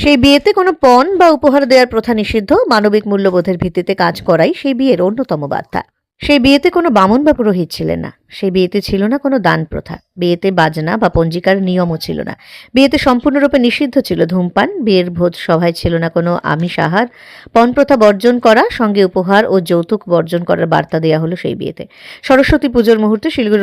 সেই বিয়েতে কোনো পণ বা উপহার দেওয়ার প্রথা নিষিদ্ধ? মানবিক মূল্যবোধের ভিত্তিতে কাজ করাই সেই বিয়ের অন্যতম বার্তা। সেই বিয়েতে কোনো বামন বা পুরোহিত ছিলেন না। সেই বিয়েতে ছিল না কোনো দান প্রথা। বিয়েতে বাজনা বা পঞ্জিকার নিয়মও ছিল না। বিয়েতে সম্পূর্ণরূপে নিষিদ্ধ ছিল ধূমপান। বিয়ের ভোজ সভায় ছিল না কোনো আমিষ আহার। পণ প্রথা বর্জন করা, সঙ্গে উপহার ও যৌতুক বর্জন করার বার্তা দেওয়া হলো সেই বিয়েতে। সরস্বতী পুজোর মুহূর্তে শিলিগুড়ি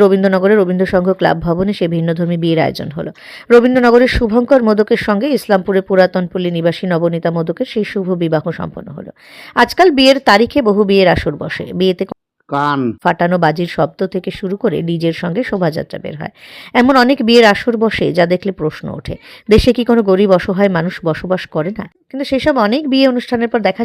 রবীন্দ্রনগরের রবীন্দ্রসংঘ ক্লাব ভবনে সে ভিন্নধর্মী বিয়ের আয়োজন হলো। রবীন্দ্রনগরের শুভঙ্কর মোদকের সঙ্গে ইসলামপুরের পুরাতনপল্লী নিবাসী নবনীতা মোদকের সেই শুভ বিবাহ সম্পন্ন হলো। আজকাল বিয়ের তারিখে বহু বিয়ের আসর বসে। বিয়েতে কান। ফাটানো বাজির শব্দ থেকে শুরু করে ডিজের সঙ্গে শোভাযাত্রা বের হয়। এমন অনেক বিয়ের আসর বসে যা দেখলে প্রশ্ন ওঠে। দেশে কি কোনো গরিব অসহায় মানুষ বসবাস করে না? কিন্তু সেসব অনেক বিয়ে অনুষ্ঠানের পর দেখা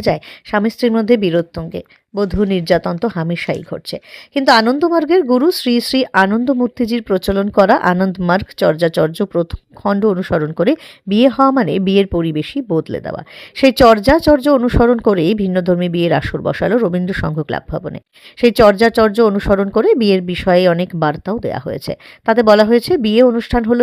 যায় স্বামী স্ত্রীর মধ্যে বীরত্বঙ্গে বধূ নির্যাতন তো হামেশাই ঘটছে। কিন্তু আনন্দমার্গের গুরু শ্রী শ্রী আনন্দমূর্তিজির প্রচলন করা আনন্দমার্গ চর্যাচর্য প্রথম খণ্ড অনুসরণ করে বিয়ে হওয়া মানে বিয়ের পরিবেশই বদলে দেওয়া। সেই চর্যাচর্য অনুসরণ করেই ভিন্নধর্মী বিয়ের আসর বসালো রবীন্দ্র সংঘ ক্লাব ভবনে। সেই চর্যাচর্য অনুসরণ করে বিয়ের বিষয়ে অনেক বার্তাও দেওয়া হয়েছে। তাতে বলা হয়েছে, বিয়ে অনুষ্ঠান হলো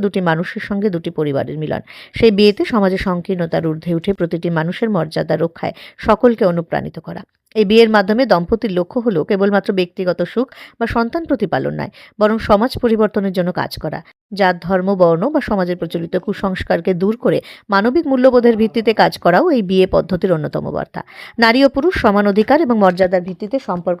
দুটি মানুষের সঙ্গে দুটি পরিবারের মিলন। সেই বিয়েতে সমাজে সংকীর্ণতার ঊর্ধ্বে উঠে প্রতিটি মানুষের মর্যাদা রক্ষায় সকলকে অনুপ্রাণিত করা। এই বিয়ের মাধ্যমে দম্পতির লক্ষ্য হলো কেবলমাত্র ব্যক্তিগত সুখ বা সন্তান প্রতিপালন নয়, বরং সমাজ পরিবর্তনের জন্য কাজ করা। জাত, ধর্ম, বর্ণ বা সমাজের প্রচলিত কুসংস্কারকে দূর করে মানবিক মূল্যবোধের ভিত্তিতে কাজ করাও এই বিয়ে পদ্ধতির অন্যতম বার্তা। নারী ও পুরুষ সমান অধিকার এবং মর্যাদার ভিত্তিতে সম্পর্ক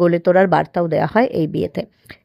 গড়ে তোলার বার্তাও দেওয়া হয় এই বিয়েতে।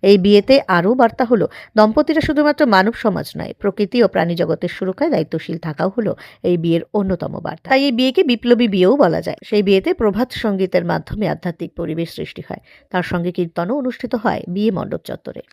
এই বিয়েতে আরও বার্তা হলো, দম্পতিরা শুধুমাত্র মানব সমাজ নয়, প্রকৃতি ও প্রাণী জগতের সুরক্ষায় দায়িত্বশীল থাকাও হলো এই বিয়ের অন্যতম বার্তা। তাই এই বিয়েকে বিপ্লবী বিয়েও বলা যায়। সেই বিয়েতে প্রভাত সঙ্গীতের মাধ্যমে আধ্যাত্মিক পরিবেশ সৃষ্টি হয়। তার সঙ্গে কীর্তনও অনুষ্ঠিত হয় বিয়ে মণ্ডপ চত্বরে।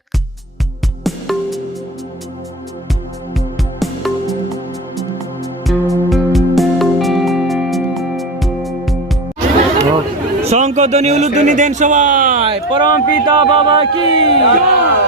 শঙ্করধ্বনি উলুধ্বনি দেন সবাই। পরম পিতা বাবা কি?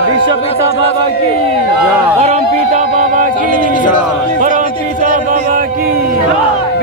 বিশ্ব পিতা বাবা কি? পরম পিতা বাবা কি? পরম পিতা বাবা কি?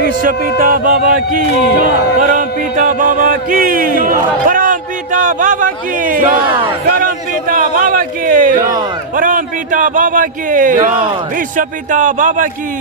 विश्व पिता बाबा की परम पिता बाबा की परम पिता बाबा की परम पिता बाबा की परम বাবা কি বিশ্ব পিতা বাবা কি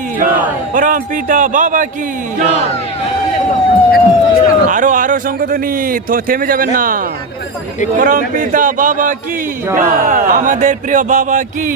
পরম পিতা বাবা কি আরও আরও সংকটনি তো থেমে যাবেন না পরম পিতা বাবা কি আমাদের প্রিয় বাবা কি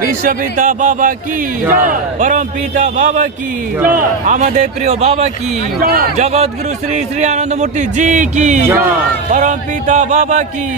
বিশ্বপিতা বাবা কি পরম পিতা বাবা কি আমাদের প্রিয় বাবা কি জগৎগুরু শ্রী শ্রী আনন্দমূর্তি জি কি পরম পিতা বাবা কি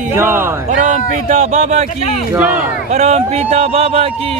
পরম পিতা বাবা কি পরম পিতা बाबा की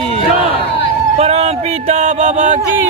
परम पिता बाबा की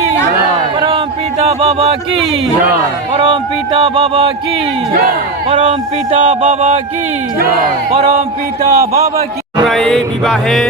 परम पिता बाबा की परम पिता बाबा की परम पिता बाबा की परम पिता बाबा की বিবাহে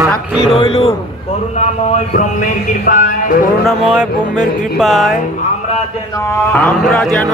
সাক্ষী রইলু। করুণাময় ব্রহ্মের কৃপায়। করুণাময় ব্রহ্মের কৃপায়। আমরা যেন আমরা যেন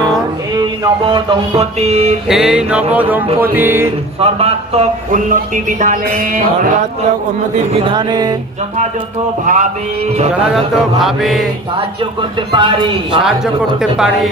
এই নব দম্পতির এই নব দম্পতির সর্বাত্মক উন্নতি বিধানে সর্বাত্মক উন্নতির বিধানে যথাযথ ভাবে যথাযথ ভাবে সাহায্য করতে পারি। সাহায্য করতে পারি।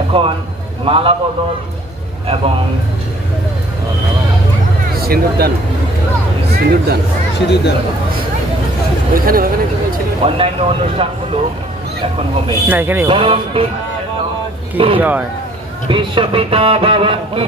এখন মালা বদল এবং সিঁদুর দান। সিঁদুর দান। সিঁদুর দান। ওইখানে কি বলছিলেন অন্যান্য অনুষ্ঠানগুলো এখন হবে। না এখানে কি? হয় বিশ্বপিতা বাবা কি?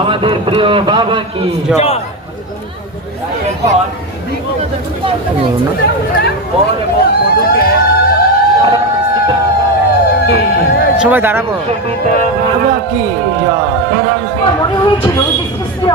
আমাদের প্রিয় বাবা কি? জয়। এখন বর এবং বধূকে সবাই দাঁড়াবো। কি? মনে হয়েছিল যে শ্রী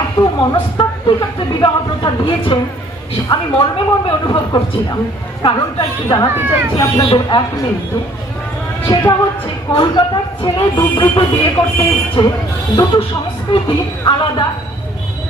এত মনস্তাত্ত্বিক একটা বিবাহ প্রথা দিয়েছেন, আমি মর্মে মর্মে অনুভব করছিলাম। কারণটা একটু জানাতে চাইছি আপনাদের এক মিনিটে। সেটা হচ্ছে, কলকাতার ছেলে দুবৃতে বিয়ে করতে এসছে। দুটো সংস্কৃতি আলাদা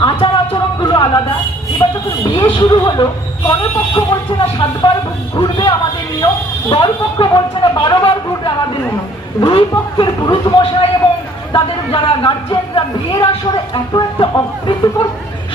আচার আচরণগুলো আলাদা। এবার যখন বিয়ে শুরু হলো কনে পক্ষ বলছে না সাতবার ঘুরবে আমাদের নিয়ম বর পক্ষ বলছে না বারোবার ঘুরবে আমাদের নিয়ম। দুই পক্ষের পুরুষ মশাই এবং তাদের যারা গার্জেনরা বিয়ের আসরে এত একটা অপ্রীতিকর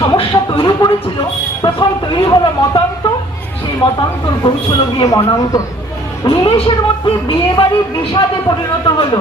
সমস্যা তৈরি করেছিল, প্রথম তৈরি হলো মতান্ত সেই মতান্তর পৌঁছলো বিয়ে মনান্তর। নিমেষের মধ্যে বিয়ে বাড়ি বিষাদে পরিণত হলো।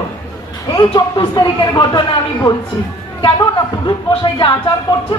এই চব্বিশ তারিখের ঘটনা আমি বলছি। কেন না পুরুষ মশাই যে আচার করছে?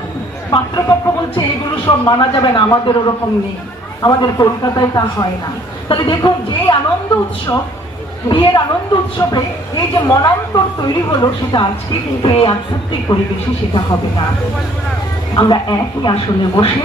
পাত্রপক্ষ বলছে, এগুলো সব মানা যাবে না, আমাদের ওরকম নেই। আমাদের কলকাতায় তা হয় না। তাহলে দেখুন, যে আনন্দ উৎসব, বিয়ের আনন্দ উৎসবে এই যে মনান্তর তৈরি হলো, সেটা আজকে কিন্তু এই আধ্যাত্মিক পরিবেশে সেটা হবে না। আমরা একই আসনে বসে,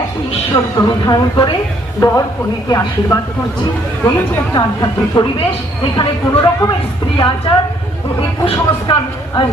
একই ঈশ্বর প্রধান করে দর কনেকে আশীর্বাদ করছি। এই যে একটা আধ্যাত্মিক পরিবেশ, এখানে কোন রকমের স্ত্রী আচার কুসংস্কার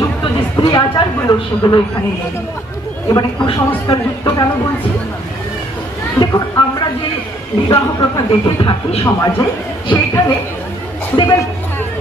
যুক্ত যে স্ত্রী আচারগুলো, সেগুলো এখানে নেই। এবারে কুসংস্কার যুক্ত কেন বলছি? দেখুন, আমরা যে বিবাহ প্রথা দেখে থাকি সমাজে, সেইখানে দেখবেন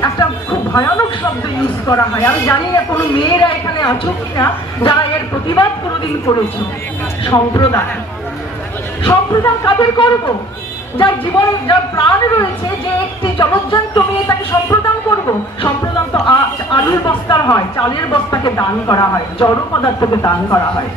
একটা খুব ভয়ানক শব্দ ইউজ করা হয়। আমি জানি না কোনো মেয়েরা এখানে আছো কিনা, যারা এর প্রতিবাদ কোনোদিন করেছ। সম্প্রদায়। সম্প্রদান কাদের করব? যার জীবনে, যার প্রাণ রয়েছে যে একটি জলজ্জান্ত মেয়ে তাকে সম্প্রদান করব। সম্প্রদান তো আলুর বস্তার হয়। চালের বস্তাকে দান করা হয়, জড় পদার্থকে দান করা হয়।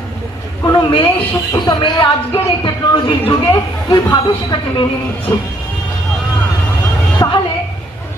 কোনো মেয়ে শিক্ষিত মেয়ে আজকের এই টেকনোলজির যুগে কীভাবে সেটাকে মেনে নিচ্ছে?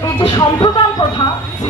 এই যে সম্প্রদান প্রথা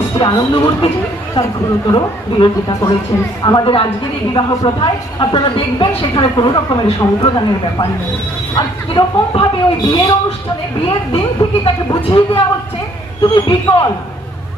শ্রী আনন্দমূর্তিজি তার গুরুতর বিরোধিতা করেছেন। আমাদের আজকের এই বিবাহ প্রথায় আপনারা দেখবেন সেখানে কোনো রকমের সম্প্রদানের ব্যাপার নেই। আর কীরকম ভাবে ওই বিয়ের অনুষ্ঠানে, বিয়ের দিন থেকে তাকে বুঝিয়ে দেওয়া হচ্ছে তুমি বিকল।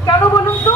কেন বলুন তো?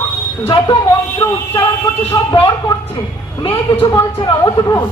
যত মন্ত্র উচ্চারণ করছে, সব বর করছে। মেয়ে কিছু বলছে না, অদ্ভুত।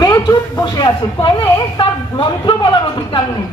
মেয়ে চুপ বসে আছে কনে তার মন্ত্র বলার অধিকার নেই।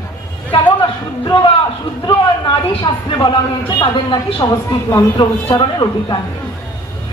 কেননা শূদ্র বা শূদ্র আর নারী শাস্ত্রে বলা হয়েছে, তাদের নাকি সংস্কৃত মন্ত্র উচ্চারণের অধিকার। নেই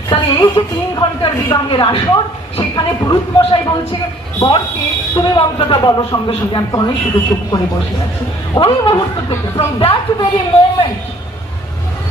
তাহলে এই যে তিন ঘণ্টার বিবাহের আসর, সেখানে পুরুষ মশাই বলছে, বরকে তুমি মন্ত্রটা বলো সঙ্গে সঙ্গে আর কনে শুধু চুপ করে বসে আছে। ওই মুহূর্ত থেকে ফ্রম দ্যাট ভেরি মোমেন্ট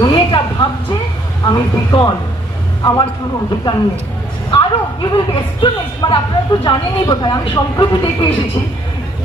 মেয়েটা ভাবছে, আমি বিকল, আমার কোনো অধিকার নেই। আরও ইউ উইল বি এস্টুনেস্ট মানে আপনারা তো জানেনই বোধহয়, আমি সম্প্রতি দেখে এসেছি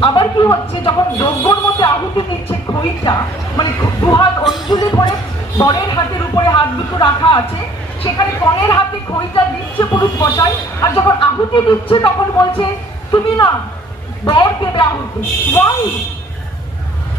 আবার কি হচ্ছে, যখন যজ্ঞর মধ্যে আহুতি দিচ্ছে খইটা মানে দু হাত অঞ্জলি ভরে বরের হাতের উপরে হাত দুটো রাখা আছে, সেখানে কনের হাতে খইটা দিচ্ছে পুরুষ মশাই, আর যখন আহুতি দিচ্ছে তখন বলছে, তুমি না, বর দেবে আহুতি Why?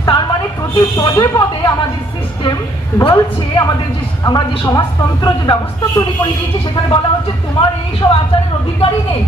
তার মানে প্রতি পদে পদে আমাদের সিস্টেম বলছে, আমাদের যে, আমরা যে সমাজতন্ত্র যে ব্যবস্থা তৈরি করে দিয়েছি, সেখানে বলা হচ্ছে, তোমার এইসব আচারের অধিকারই নেই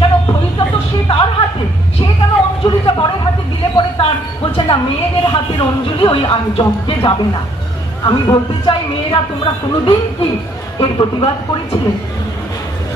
কেন খরিদটা তো সে তার হাতে? সে কেন অঞ্জলিটা বরের হাতে দিলে পরে তার বলছে, না, মেয়েদের হাতের অঞ্জলি ওই যজ্ঞে যাবে না। আমি বলতে চাই, মেয়েরা, তোমরা কোনোদিন কি এর প্রতিবাদ করেছিলে?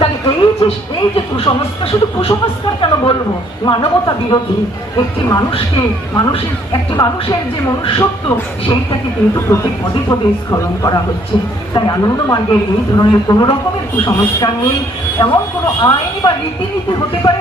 তাহলে এই যে এই যে কুসংস্কার, শুধু কুসংস্কার কেন বলব? মানবতা বিরোধী। একটি মানুষকে, মানুষের, একটি মানুষের যে মনুষ্যত্ব, সেইটাকে কিন্তু প্রতি পদে পদে স্খলন করা হচ্ছে। তাই আনন্দ মার্গের এই ধরনের কোনো রকমের কুসংস্কার নেই। এমন কোনো আইন বা রীতিনীতি হতে পারে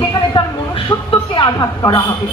যেখানে তার মনুষ্যত্বকে আঘাত করা হবে।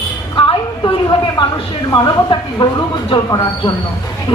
আইন তৈরি হবে মানুষের মানবতাকে গৌরব উজ্জ্বল করার জন্য।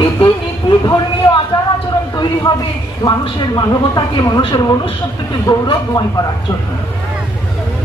রীতিনীতি, ধর্মীয় আচার আচরণ তৈরি হবে মানুষের মানবতাকে, মানুষের মনুষ্যত্বকে গৌরবময় করার জন্য।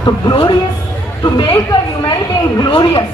তো glorious to make a human glorious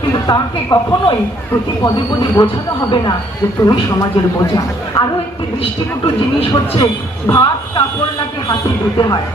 কিন্তু তাকে কখনোই প্রতি পদে পদে বোঝানো হবে না যে তুমি সমাজের বোঝা। আরও একটি দৃষ্টিকটু জিনিস হচ্ছে, ভাত, কাপড় নাকি হাতে দিতে হয়।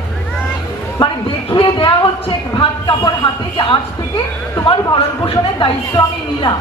মানে দেখিয়ে দেয়া হচ্ছে ভাত কাপড় হাতে যে আজ থেকে তোমার ভরণ পোষণের দায়িত্ব আমি নিলাম।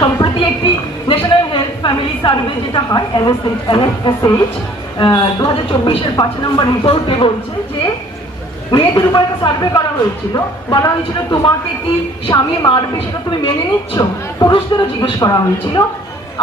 সম্প্রতি একটি ন্যাশনাল হেলথ ফ্যামিলি সার্ভে যেটা হয় এনএসএইচ এনএফএসএইচ দু হাজার চব্বিশের পাঁচ নম্বর রিপোর্টে বলছে যে মেয়েদের উপর একটা সার্ভে করা হয়েছিল। বলা হয়েছিল, তোমাকে কি স্বামী মারবে সেটা তুমি মেনে নিচ্ছ? পুরুষদেরও জিজ্ঞেস করা হয়েছিল।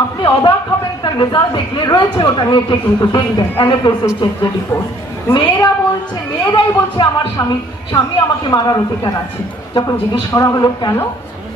আপনি অবাক হবেন, তার রেজাল্ট দেখলে রয়েছে ওটা নেটে কিন্তু দেখবেন এনএফএসএইচ এর যে রিপোর্ট মেয়েরা বলছে, মেয়েরাই বলছে, আমার স্বামী স্বামী আমাকে মারার অধিকার আছে। যখন জিজ্ঞেস করা হলো, কেন?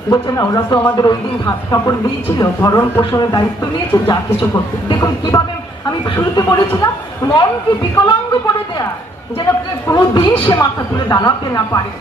বলছে, না, ওরা তো আমাদের ওই দিন হাত কাপড় দিয়েছিল ভরণ পোষণের দায়িত্ব নিয়েছে, যা কিছু করতে। দেখুন কীভাবে আমি শুরুতে বলেছিলাম, মনকে বিকলাঙ্গ করে দেয়া। যেন কোনো দিন সে মাথা তুলে দাঁড়াতে না পারে।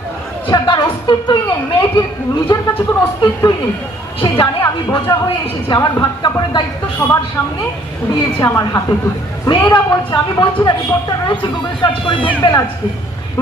সে তার অস্তিত্বই নেই, মেয়েটির নিজের কাছে কোনো অস্তিত্বই নেই। সে জানে আমি বোঝা হয়ে এসেছি, আমার ভাত কাপড়ের দায়িত্ব সবার সামনে দিয়েছে আমার হাতে তুলে। মেয়েরা বলছে, আমি বলছি না রিপোর্টটা রয়েছে গুগল সার্চ করে দেখবেন আজকে।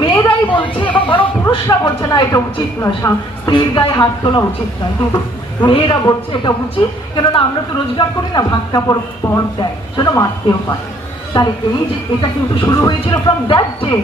মেয়েরাই বলছে এবং বড় পুরুষরা বলছে, না, এটা উচিত নয় স্ত্রীর গায়ে হাত তোলা উচিত নয়। কিন্তু মেয়েরা বলছে, এটা উচিত? কেননা আমরা তো রোজগার করি না, ভাত কাপড় পর দেয়, সেটা মারতেও পারে। তাহলে এই যে, এটা কিন্তু শুরু হয়েছিল from that day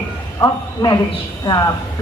of marriage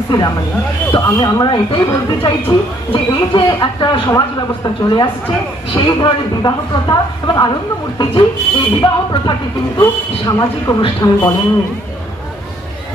ceremony তো আমি, আমরা এটাই বলতে চাইছি যে এই যে একটা সমাজ ব্যবস্থা চলে আসছে, সেই ধরনের বিবাহ প্রথা এবং আনন্দ মূর্তিজি এই বিবাহ প্রথাকে কিন্তু সামাজিক অনুষ্ঠান বলেননি।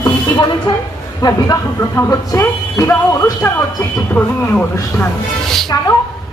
তিনি কি বলেছেন বিবাহ প্রথা হচ্ছে, বিবাহ অনুষ্ঠান হচ্ছে একটি ধর্মীয় অনুষ্ঠান। কেন?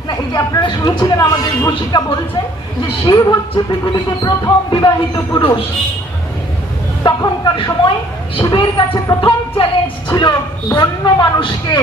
না, এই যে আপনারা আমাদের ভূষিকা বলছেন যে শিব হচ্ছে পৃথিবীতে প্রথম বিবাহিত পুরুষ। তখনকার সময় শিবের কাছে প্রথম চ্যালেঞ্জ ছিল বন্য মানুষকে,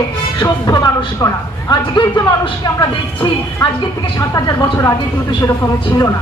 সভ্য মানুষ করা। আজকের যে মানুষকে আমরা দেখছি, আজকের থেকে সাত হাজার বছর আগে কিন্তু সেরকম ছিল না।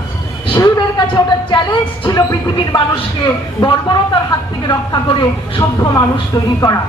শিবের কাছে ওটা চ্যালেঞ্জ ছিল পৃথিবীর মানুষকে বর্বরতার হাত থেকে রক্ষা করে সভ্য মানুষ তৈরি করা।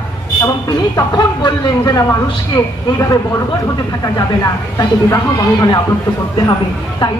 এবং তিনি তখন বললেন যে, না, মানুষকে এইভাবে বর্বর হতে থাকা যাবে না। তাকে বিবাহ বন্ধনে আবদ্ধ করতে হবে। তাই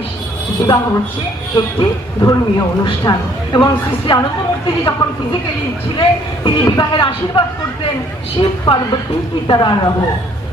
বিবাহ হচ্ছে একটি ধর্মীয় অনুষ্ঠান। এবং শ্রী শ্রী আনন্দমূর্তিজি যখন ফিজিক্যালি ছিলেন, তিনি বিবাহের আশীর্বাদ করতেন, শিব পার্বতী কি তারা রহ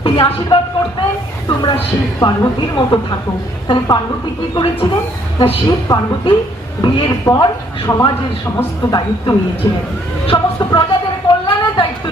তিনি আশীর্বাদ করতেন, তোমরা শিব পার্বতীর মতো থাকো। তাহলে পার্বতী কি করেছিলেন? না, শিব পার্বতী বিয়ের পর সমাজের সমস্ত দায়িত্ব নিয়েছিলেন। সমস্ত প্রজা